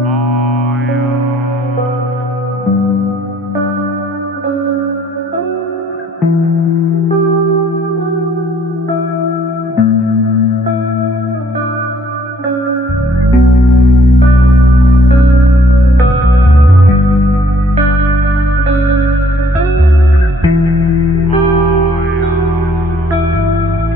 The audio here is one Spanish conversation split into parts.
啊。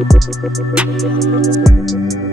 We'll be.